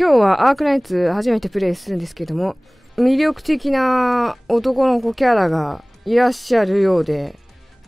今日はアークナイツ初めてプレイするんですけども、魅力的な男の子キャラがいらっしゃるようで、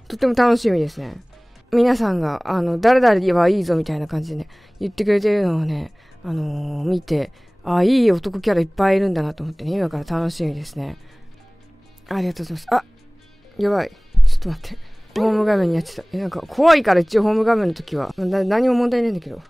とっても楽しみですね。皆さんが、あの、誰々はいいぞみたいな感じでね、言ってくれてるのをね、あのー、見て、あ、いい男キャラいっぱいいるんだなと思ってね、今から楽しみですね。ありがとうございます。あ、やばい。ちょっと待って。ホーム画面にやってた。え、なんか怖いから一応ホーム画面の時は、何も問題ないんだけど。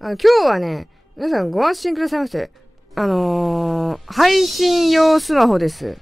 あの、今日はね、皆さんご安心くださいませ。あのー、配信用スマホです。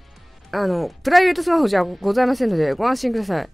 あの、プライベートスマホじゃございませんので、ご安心ください。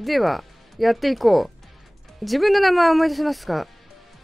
では、やっていこう。自分の名前思い出せますか？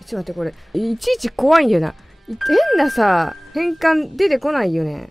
ちょっと待って、これ。いちいち怖いんだよな。変なさ、変換出てこないよね。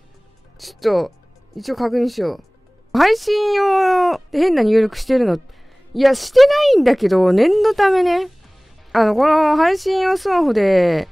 ちょっと、一応確認しよう。配信用で変な入力してるの、いや、してないんだけど、念のためね。あの、この配信用スマホで、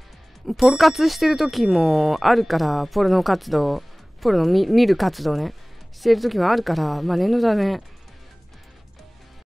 ポル活してる時もあるから、ポルノ活動、ポルノ見る活動ね、してる時もあるから、まあ念のため、